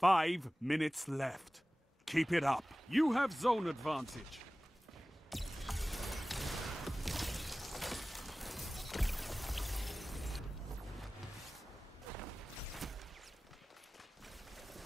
Five minutes left. Keep it up. You have zone advantage.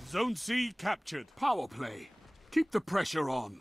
Zone C captured. Power play. Keep the pressure on.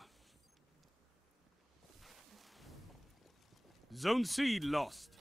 Zone C lost.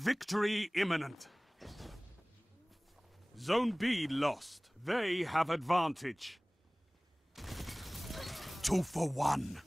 Victory imminent. Zone B lost. They have advantage. Two for one.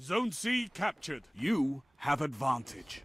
Zone C captured. You have advantage.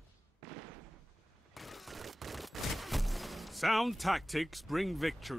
Sound tactics bring victory.